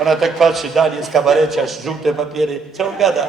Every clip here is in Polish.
Ona tak patrzy, Daniel z kabareciarz, żółte papiery, co on gada?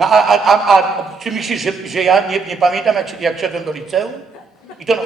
No a, a, a, a czy myślisz, że, że ja nie, nie pamiętam, jak, jak szedłem do liceum? I to no,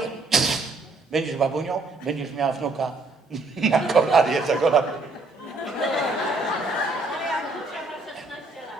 będziesz babunią, będziesz miała wnuka na kolanie za kolana.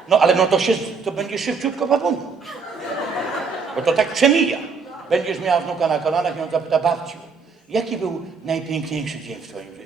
No ale no to się, to będzie szybciutko babunią. Bo to tak przemija. Będziesz miała wnuka na kolanach i on zapyta babciu, jaki był najpiękniejszy dzień w twoim życiu?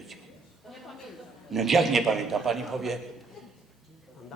No jak nie pamiętam, pani powie,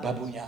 babunia,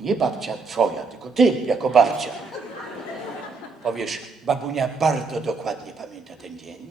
nie babcia twoja, tylko ty jako babcia. Powiesz, babunia bardzo dokładnie pamięta ten dzień.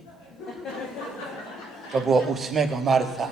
To było 8 marca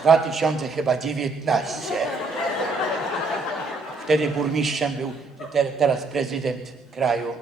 2000 chyba 19. Wtedy burmistrzem był te, teraz prezydent kraju.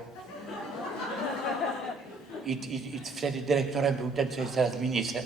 I, i, I wtedy dyrektorem był ten, co jest teraz ministrem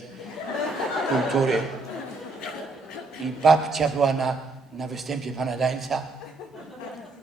kultury. I babcia była na, na występie pana Dańca.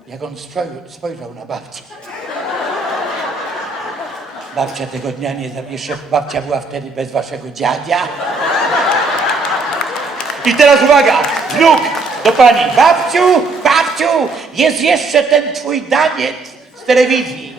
Jak on spojrzał, spojrzał na babcię. Babcia tego dnia nie... za- Jeszcze babcia była wtedy bez waszego dziadzia. I teraz uwaga, wnuk do pani. Babciu, babciu, jest jeszcze ten twój daniec z telewizji.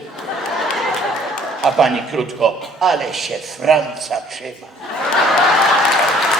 A pani krótko, ale się Franca trzyma.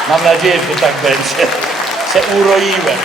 Mam nadzieję, że tak będzie. Se uroiłem.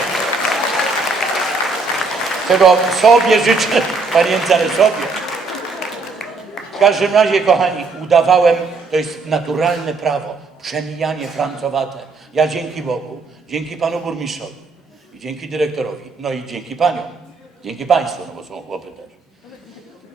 Czego sobie życzę, panience, ale sobie. W każdym razie, kochani, udawałem, to jest naturalne prawo, przemijanie francowate. Ja dzięki Bogu, dzięki panu burmistrzowi, i dzięki dyrektorowi, no i dzięki paniom, dzięki państwu, no bo są chłopy też.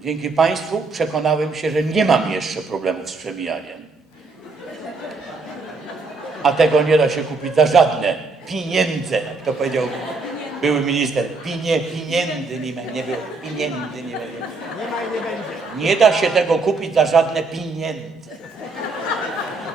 Dzięki państwu przekonałem się, że nie mam jeszcze problemów z przemijaniem. A tego nie da się kupić za żadne pieniądze, jak to powiedział były minister. Pinie, pieniędzy nie, ma, nie było, pieniędzy nie będzie. Nie ma i nie będzie. Nie da się tego kupić za żadne pieniądze.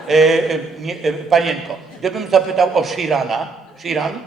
E, e, nie, e, panienko, gdybym zapytał o Shirana, Shiran?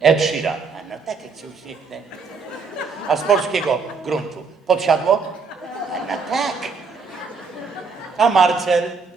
Ed Sheeran. A no takie cudowne. A z polskiego gruntu podsiadło? A no tak. A Marcel?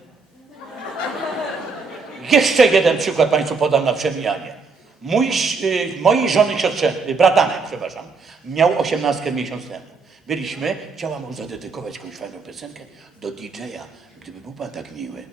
Jeszcze jeden przykład Państwu podam na przemijanie. Mój, y, mojej żony siostrze, y, bratanek, przepraszam, miał osiemnastkę miesiąc temu. Byliśmy, chciałam mu zadedykować jakąś fajną piosenkę do DJ-a, gdyby był Pan tak miły.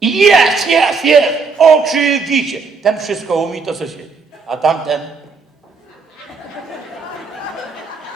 Jest, jest, jest, oczywiście. Ten wszystko umie, to co siedzi. A tamten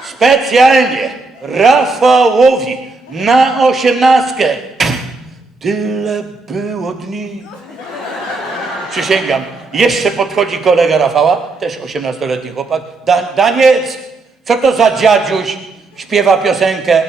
specjalnie Rafałowi na osiemnastkę. Tyle było dni. Przysięgam. Jeszcze podchodzi kolega Rafała, też 18-letni chłopak. Da, Daniec, co to za dziadziuś śpiewa piosenkę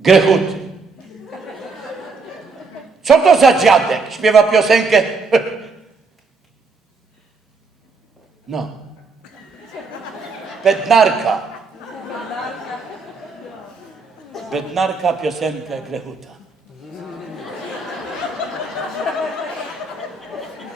Grechuty? Co to za dziadek śpiewa piosenkę? No. Bednarka. Bednarka piosenkę Grechuta.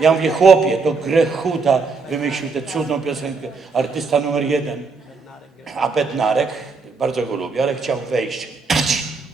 Ja mówię, chłopie, to Grechuta wymyślił tę cudną piosenkę, artysta numer jeden. A Bednarek, bardzo go lubię, ale chciał wejść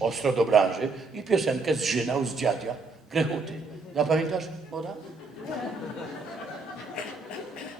ostro do branży i piosenkę zżynał z dziadzia Grechuty. Zapamiętasz, Woda?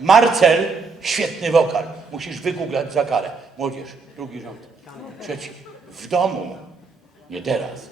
Marcel, świetny wokal. Musisz wygooglać za karę. Młodzież, drugi rząd. Trzeci. W domu. Nie teraz.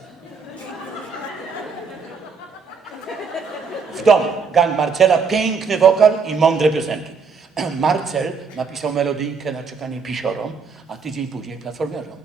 Domu. Gang Marcela, piękny wokal i mądre piosenki. Marcel napisał melodyjkę na czekanie pisiorom, a tydzień później platformiarzom.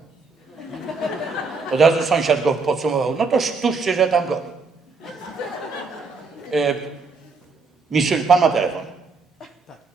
Od razu sąsiad go podsumował. No to sztuczcie, że tam go. E, mistrzu, pan ma telefon.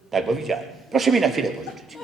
Tak, bo widziałem. Proszę mi na chwilę pożyczyć.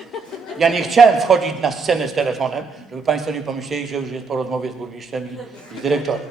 Ja nie chciałem wchodzić na scenę z telefonem, żeby Państwo nie pomyśleli, że już jest po rozmowie z burmistrzem i, i z dyrektorem.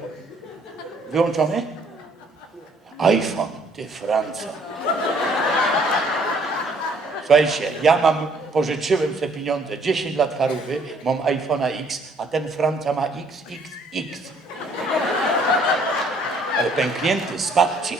Wyłączony? iPhone, ty Franca. Słuchajcie, ja mam, pożyczyłem te pieniądze, 10 lat charówy, mam iPhone'a X, a ten Franca ma X, X, X. Ale pęknięty, spadł ci.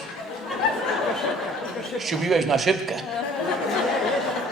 Ściubiłeś na szybkę.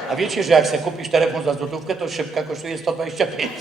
A wiecie, że jak sobie kupisz telefon za złotówkę, to szybka kosztuje 125.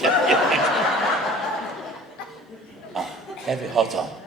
A, te wychodzą.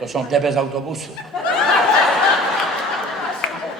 To są te bez autobusu.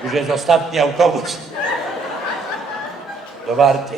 Już jest ostatni autobus. Do Warty.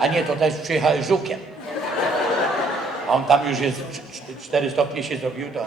A nie, to też przyjechałeś żukiem. A on tam już jest, cz- cz- cztery stopnie się zrobił, to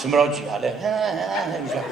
smrodzi, ale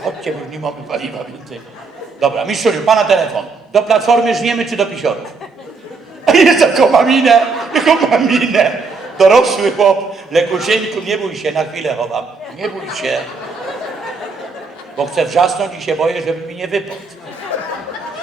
chodźcie, bo już nie mamy paliwa więcej. Dobra, mistrzuniu, pana telefon. Do Platformy żniemy czy do Pisiorów? A jest jaką ma minę, jaką ma minę. Dorosły chłop, Lekusieńku, nie bój się, na chwilę chowam. Nie bój się. Bo chcę wrzasnąć i się boję, żeby mi nie wypadł.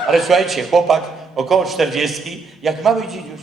Ale słuchajcie, chłopak około 40, jak mały dzidziuś.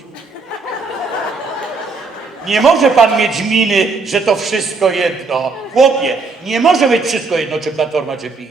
Nie może pan mieć miny, że to wszystko jedno. Chłopie, nie może być wszystko jedno, czy Platforma, czy PiS.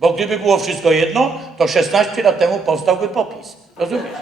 Bo gdyby było wszystko jedno, to 16 lat temu powstałby popis. Rozumiesz?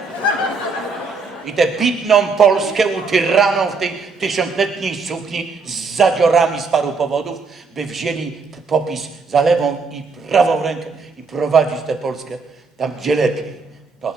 I tę bitną Polskę utyraną w tej tysiącletniej sukni z zadziorami z paru powodów, by wzięli popis za lewą i prawą rękę i prowadzić tę Polskę tam, gdzie lepiej. To...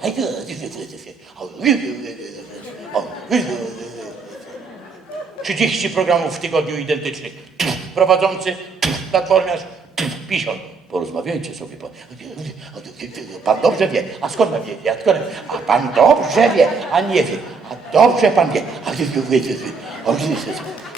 30 programów w tygodniu identycznych. Prowadzący, platformiarz, piszą. Porozmawiajcie sobie. Pan, pan dobrze wie. A skąd pan wie? A, skąd? a pan dobrze wie, a nie wie. A dobrze pan wie.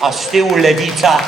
A, z tyłu lewica.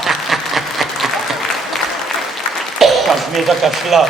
Aż mnie zakaszlało.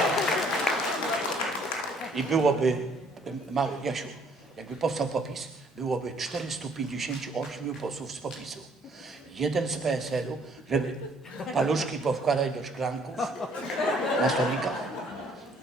I byłoby, Jasiu, jakby powstał popis, byłoby 458 posłów z popisu. Jeden z PSL-u, żeby paluszki powkładać do szklanków na stolikach.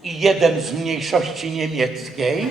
I jeden z mniejszości niemieckiej,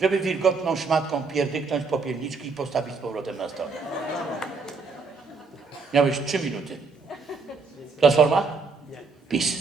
żeby wilgotną szmatką pierdyknąć popielniczki i postawić z powrotem na stole. Miałeś trzy minuty. Platforma? PiS.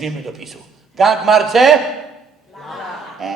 Nie my do PiSu. Tak, Marce? E, e,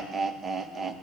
e.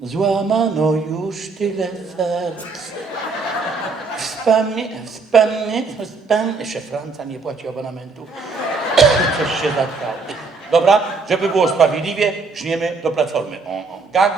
Złamano już tyle serc. Wspomnie, wspomnie, wspomnie. Jeszcze Franca nie płaci abonamentu. Coś się zatkało. Dobra, żeby było sprawiedliwie, szniemy do Platformy. O, o. Gag?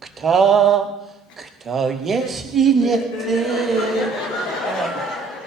Kto, kto jeśli nie ty?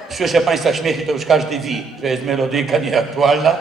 Słyszę Państwa śmiechy, to już każdy wi, że jest melodyjka nieaktualna.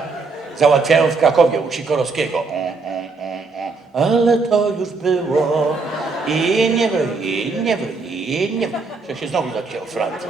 Załatwiają w Krakowie u Sikorowskiego. O, o, o, o. Ale to już było i nie wr- i nie wr- i nie wr- Że się znowu zacięło Francja.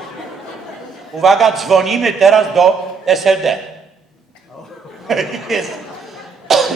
Uwaga, dzwonimy teraz do SLD. Jest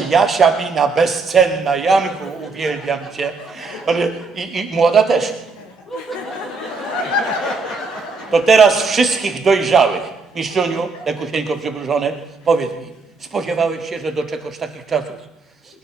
Jasia Mina, bezcenna, Janku, uwielbiam Cię. I, I młoda też. To teraz wszystkich dojrzałych, mistrzuniu, Lekusieńko przybrużone, powiedz mi, spodziewałeś się, że doczekasz takich czasów,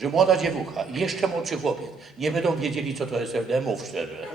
że młoda dziewucha i jeszcze młodszy chłopiec nie będą wiedzieli, co to SLD? Mów szczerze.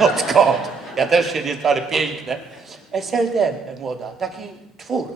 No skąd? Ja też się nie ale piękne. SLD, młoda, taki twór.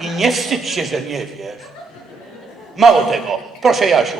I nie wstydź się, że nie wiesz. Mało tego, proszę Jasiu,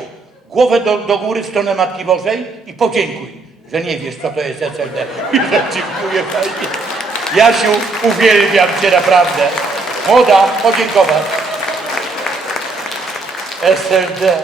głowę do, do góry w stronę Matki Bożej i podziękuj, że nie wiesz, co to jest SLD. I że dziękuję fajnie. Jasiu, uwielbiam Cię naprawdę. Młoda, podziękować. SLD.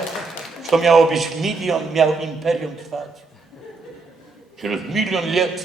To miało być milion, miał imperium trwać. Через milion lat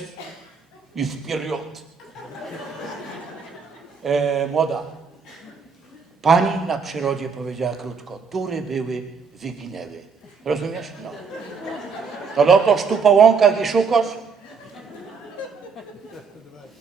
i wpierdziot. E, młoda, Pani na przyrodzie powiedziała krótko, tury były, wyginęły. Rozumiesz? No. To lotosz tu po łąkach i szukasz?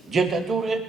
Gdzie te tury?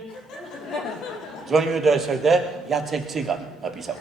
Dzwonimy do SLD, Jacek Cygan napisał.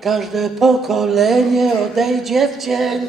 Każde pokolenie odejdzie w cień,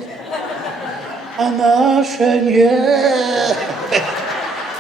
a nasze nie.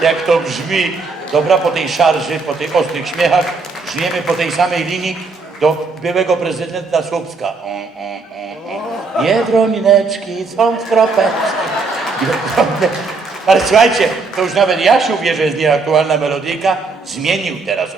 Jak to brzmi. Dobra, po tej szarży, po tych ostrych śmiechach, żniemy po tej samej linii do byłego prezydenta Słupska. Biedronineczki są w kropeczki. Ale słuchajcie, to już nawet Jasiu wie, że jest nieaktualna melodyjka. Zmienił teraz.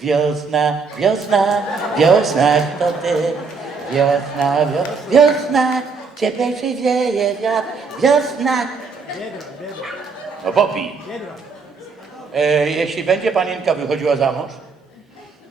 Wiosna, wiosna, wiosna, to ty. Wiosna, wiosna, wiosna, cieplejszy wieje wiatr. Wiosna. No popij. E, jeśli będzie panienka wychodziła za mąż,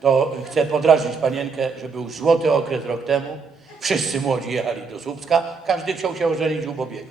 to chcę podrażnić panienkę, że był złoty okres rok temu, Wszyscy młodzi jechali do Słupska, każdy chciał się ożenić u Bobiego.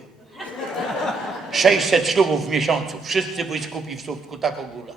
600 ślubów w miesiącu, wszyscy błyskupi w Słupsku, tak ogóla.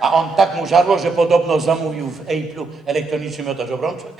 A on tak mu żarło, że podobno zamówił w Ejplu elektroniczny miotacz obrączek.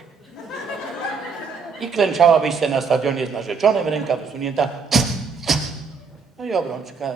I klęczała wyjście na stadionie z narzeczonym, ręka wysunięta. No i obrączka.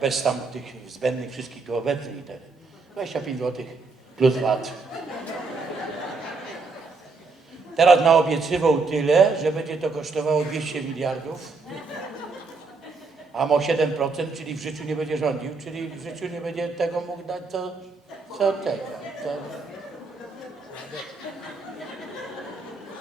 Bez tam tych zbędnych wszystkich tu obecnych i tak. 25 zł plus VAT. Teraz naobiecywał tyle, że będzie to kosztowało 200 miliardów. A mo 7%, czyli w życiu nie będzie rządził, czyli w życiu nie będzie tego mógł dać, co, co tego. To...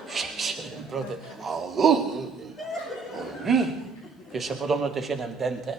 7%. Au. Jeszcze podobno te 7 dente,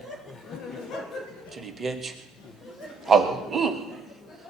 czyli 5. Au.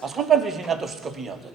A skąd pan weźmie na to wszystko pieniądze?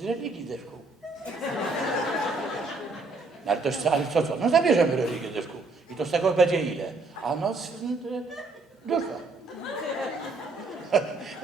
Z religii ze szkół. No ale to ale co, co? No zabierzemy religię ze szkół. I to z tego będzie ile? A no, z, dużo.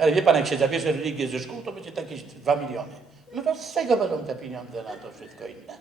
Ale wie pan, jak się zabierze religię ze szkół, to będzie to jakieś 2 miliony. No to z tego będą te pieniądze na to wszystko inne.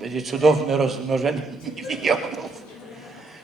Będzie cudowne rozmnożenie milionów.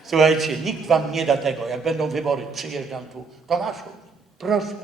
Słuchajcie, nikt wam nie da tego. Jak będą wybory, przyjeżdżam tu. Tomaszu, proszę,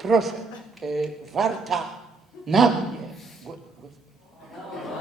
proszę, e, warta na mnie.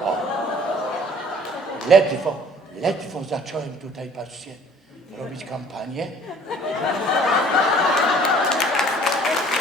O. Ledwo, ledwo zacząłem tutaj, patrzcie, robić kampanię.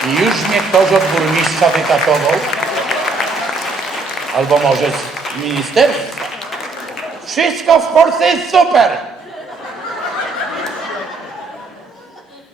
I już mnie ktoś od burmistrza wykatował. Albo może z ministerstwa. Wszystko w Polsce jest super!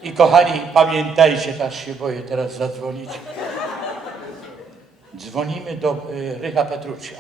I kochani, pamiętajcie, też się boję teraz zadzwonić. Dzwonimy do y, Rycha Petruccia.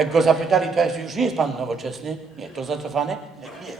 Jak go zapytali, to już nie jest pan nowoczesny? Nie, to zacofany? Nie.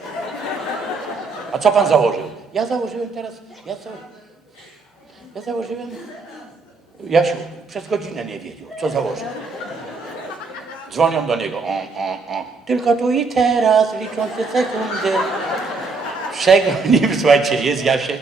A co pan założył? Ja założyłem teraz, ja, za, ja założyłem, Jasiu, przez godzinę nie wiedział, co założył. Dzwonią do niego, o, o, o. Tylko tu i teraz, liczą się sekundy. Czego nim, słuchajcie, jest Jasiek,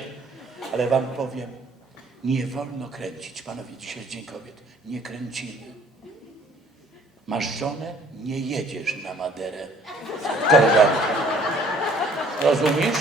ale wam powiem, nie wolno kręcić, panowie, dzisiaj Dzień Kobiet, nie kręcimy. Masz żonę, nie jedziesz na Maderę z koleżanką. Rozumiesz?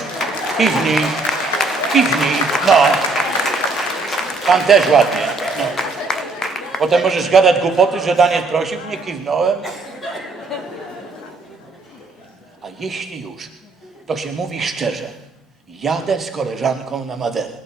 Kiwnij, kiwnij, no. Pan też ładnie, no. Potem możesz gadać głupoty, że Daniel prosił, nie kiwnąłem. A jeśli już, to się mówi szczerze. Jadę z koleżanką na Maderę.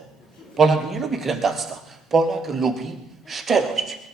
Polak nie lubi krętactwa. Polak lubi szczerość.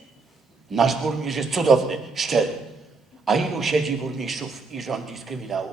Nasz burmistrz jest cudowny, szczery. A ilu siedzi burmistrzów i rządzi z kryminału?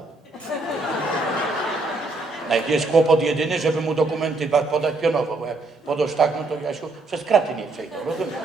Jest kłopot jedyny, żeby mu dokumenty podać pionowo, bo jak podasz tak, no to Jasiu przez kraty nie przejdą, rozumiem?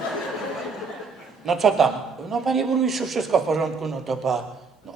No co tam? No panie burmistrzu, wszystko w porządku, no to pa, no,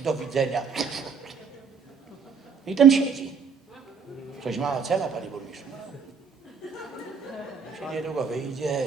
do widzenia. I ten siedzi. Coś mała cela, panie burmistrzu. Się niedługo wyjdzie.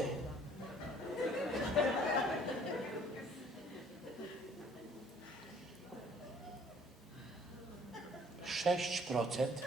Sześć procent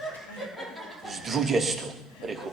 z dwudziestu, Rychu.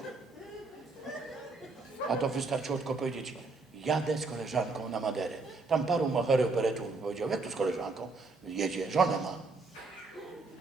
A to wystarczyło tylko powiedzieć, jadę z koleżanką na Maderę. Tam paru machery operetów powiedział, jak to z koleżanką? Jedzie, żonę ma.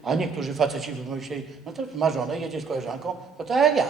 A niektórzy faceci wymyśleli, no to ma żonę, jedzie z koleżanką, to tak jak ja.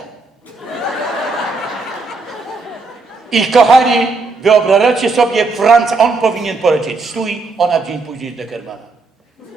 I kochani, wyobrażacie sobie, Franc, on powinien polecieć stój, ona dzień później z Deckermana.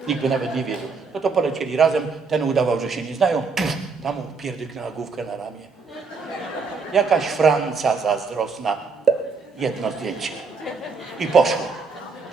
Nikt by nawet nie wiedział. No to polecieli razem, ten udawał, że się nie znają, puf, tam mu pierdyknęła główkę na ramię. Jakaś Franca zazdrosna, jedno zdjęcie. I poszło.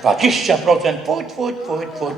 20% put, put, put, put,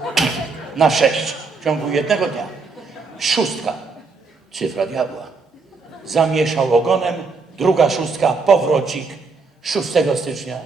na 6 w ciągu jednego dnia. Szóstka, cyfra diabła. Zamieszał ogonem, druga szóstka, powrocik. 6 stycznia,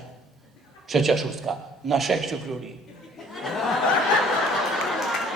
trzecia szóstka, na sześciu króli.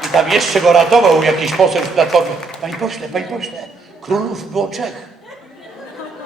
I tam jeszcze go ratował jakiś poseł z Platformy. Panie pośle, panie pośle, królów było trzech.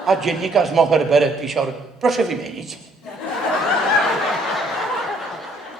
A dziennikarz Moher Beret Pisior, proszę wymienić.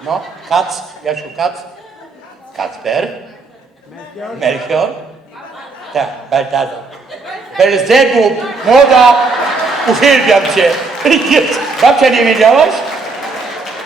No, Kac, Jasiu Kac, Kacper, Melchior, tak, Baltazar. Belzebub, młoda, uwielbiam cię. Babcia nie wiedziałaś?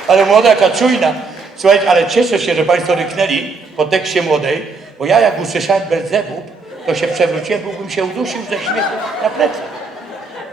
Ale młoda, jaka czujna. Słuchajcie, ale cieszę się, że Państwo ryknęli po tekście młodej, bo ja jak usłyszałem Belzebub, to się przewróciłem, byłbym się udusił ze śmiechu na plecy.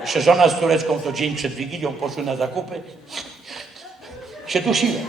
Jeszcze żona z córeczką to dzień przed Wigilią poszły na zakupy. Się dusiłem.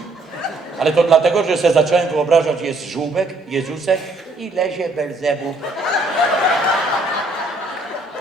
Ale to dlatego, że sobie zacząłem wyobrażać, jest żółbek, Jezusek i lezie Belzebub.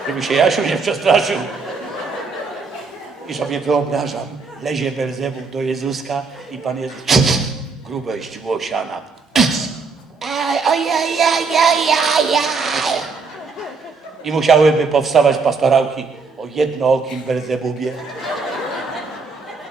Żeby się Jasiu nie przestraszył. I sobie wyobrażam, lezie Belzebub do Jezuska i Pan Jezus grubość głosiana. I musiałyby powstawać pastorałki o jednookim Belzebubie.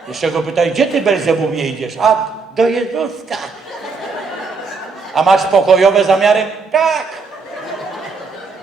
Jeszcze go pytaj, gdzie ty Belzebubie idziesz? A, do Jezuska. A masz pokojowe zamiary? Tak.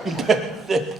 Belzebub.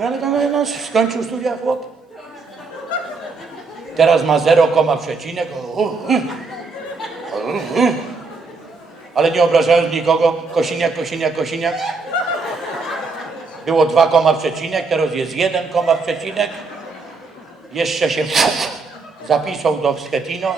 No ale tam no, skończył studia chłop. Teraz ma 0, przecinek. Ale nie obrażając nikogo, kosiniak, kosiniak, kosiniak. Było 2, koma przecinek, teraz jest 1, koma przecinek. Jeszcze się zapisał do Schetino.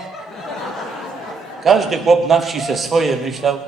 Każdy chłop na wsi se swoje myślał.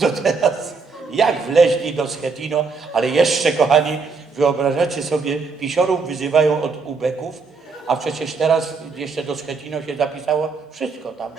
To teraz jak wleźli do Schetino, ale jeszcze kochani, wyobrażacie sobie, pisiorów wyzywają od ubeków, a przecież teraz jeszcze do Schetino się zapisało wszystko tam.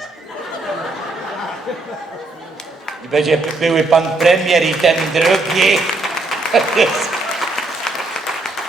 I będzie były pan premier i ten drugi.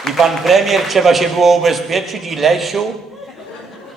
I pan premier trzeba się było ubezpieczyć i Lesiu,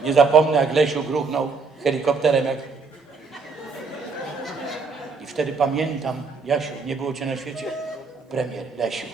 nie zapomnę jak Lesiu gruchnął helikopterem jak... I wtedy pamiętam, Jasiu, nie było cię na świecie, premier Lesiu,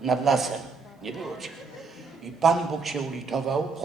nad lasem, nie było cię. I Pan Bóg się ulitował,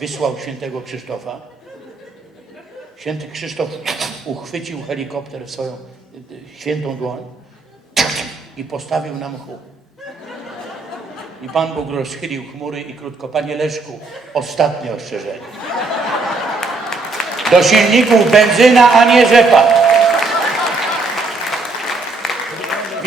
wysłał świętego Krzysztofa. Święty Krzysztof uchwycił helikopter w swoją y, świętą dłoń i postawił na mchu. I Pan Bóg rozchylił chmury i krótko, Panie Leszku, ostatnie ostrzeżenie. Do silników benzyna, a nie rzepa.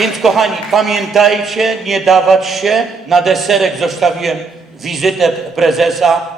Więc kochani, pamiętajcie, nie dawać się. Na deserek zostawiłem wizytę prezesa.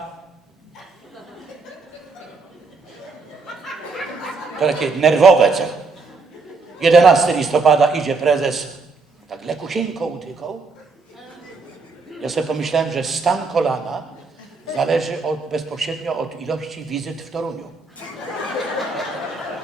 To takie nerwowe co. 11 listopada idzie prezes, tak lekusieńko utykał. Ja sobie pomyślałem, że stan kolana zależy od, bezpośrednio od ilości wizyt w Toruniu.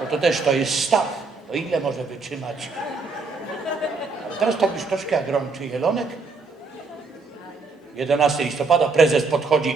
Bo to też to jest staw. O ile może wytrzymać. Teraz tak już troszkę jak rączy jelonek. 11 listopada prezes podchodzi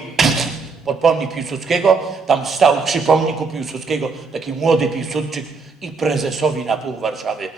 pod pomnik Piłsudskiego. Tam stał przy pomniku Piłsudskiego taki młody Piłsudczyk i prezesowi na pół Warszawy.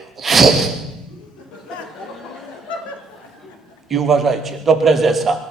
I uważajcie, do prezesa.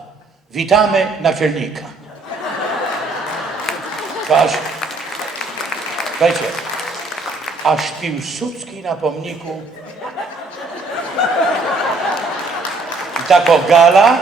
Witamy naczelnika. Aż, słuchajcie, aż Piłsudski na pomniku i tako gala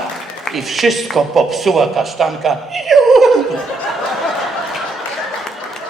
i wszystko popsuła kasztanka.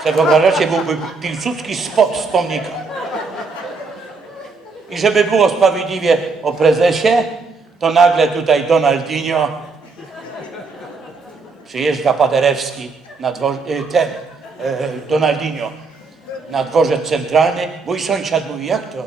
Se wyobrażacie, byłby Piłsudski spod z pomnika. I żeby było sprawiedliwie o prezesie, to nagle tutaj Donaldinho przyjeżdża Paderewski na dwor, y, ten, y, Donaldinho na dworzec centralny. Mój sąsiad mówi, jak to?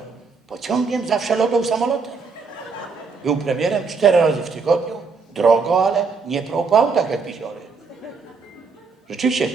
Pociągiem zawsze lotą samolotem. Był premierem cztery razy w tygodniu, drogo, ale nie prął po autach jak pisiory. Rzeczywiście,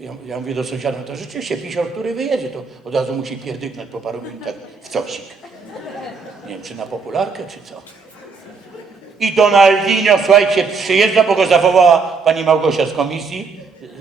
ja, ja mówię do sąsiada, to rzeczywiście pisior, który wyjedzie, to od razu musi pierdyknąć po paru minutach w cosik. Nie wiem, czy na popularkę, czy co. I Donaldinho, słuchajcie, przyjeżdża, bo go zawołała pani Małgosia z komisji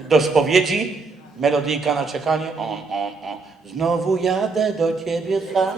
do spowiedzi. Melodyjka na czekanie. On, on, on. Znowu jadę do ciebie sam,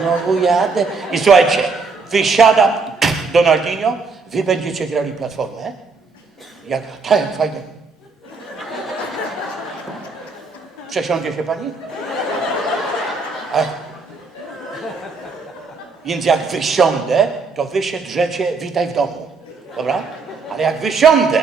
znowu jadę. I słuchajcie, wysiada Donaldinho, wy będziecie grali platformę. Jak, tak, fajnie. Przesiądzie się pani? A, więc jak wysiądę, to wy się drzecie, witaj w domu. Dobra? Ale jak wysiądę,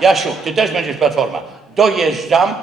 Jasiu, ty też będziesz platforma. Dojeżdżam.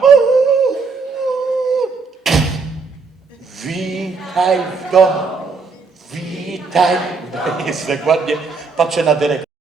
Witaj w domu. Witaj. Jest tak ładnie. Patrzę na dyrektora.